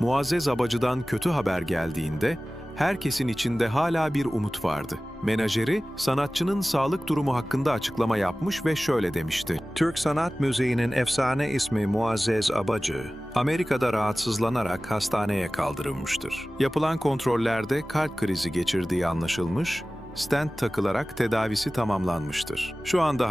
Muazzez Abacı'dan kötü haber geldiğinde herkesin içinde hala bir umut vardı. Menajeri sanatçının sağlık durumu hakkında açıklama yapmış ve şöyle demişti. Türk Sanat Müziği'nin efsane ismi Muazzez Abacı, Amerika'da rahatsızlanarak hastaneye kaldırılmıştır. Yapılan kontrollerde kalp krizi geçirdiği anlaşılmış, stent takılarak tedavisi tamamlanmıştır. Şu anda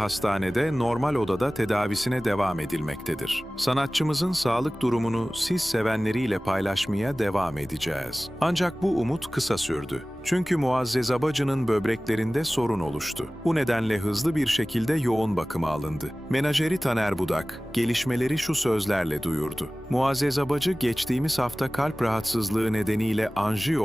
hastanede normal odada tedavisine devam edilmektedir. Sanatçımızın sağlık durumunu siz sevenleriyle paylaşmaya devam edeceğiz. Ancak bu umut kısa sürdü. Çünkü Muazzez Abacı'nın böbreklerinde sorun oluştu. Bu nedenle hızlı bir şekilde yoğun bakıma alındı. Menajeri Taner Budak, gelişmeleri şu sözlerle duyurdu. Muazzez Abacı geçtiğimiz hafta kalp rahatsızlığı nedeniyle anjiyo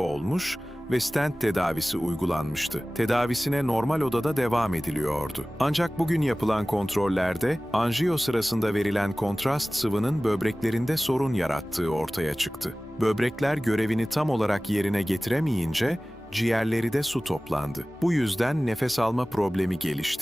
olmuş ve stent tedavisi uygulanmıştı. Tedavisine normal odada devam ediliyordu. Ancak bugün yapılan kontrollerde anjiyo sırasında verilen kontrast sıvının böbreklerinde sorun yarattığı ortaya çıktı. Böbrekler görevini tam olarak yerine getiremeyince ciğerleri de su toplandı. Bu yüzden nefes alma problemi gelişti.